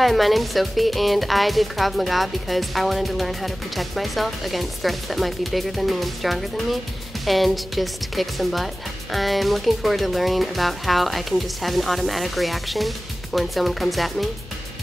Hi, my name's Sophie and I did Krav Maga because I wanted to learn how to protect myself against threats that might be bigger than me and stronger than me and just kick some butt. I'm looking forward to learning about how I can just have an automatic reaction when someone comes at me.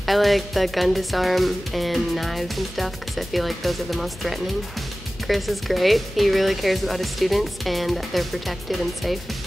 I like the gun disarm and knives and stuff because I feel like those are the most threatening. Chris is great. He really cares about his students and that they're protected and safe.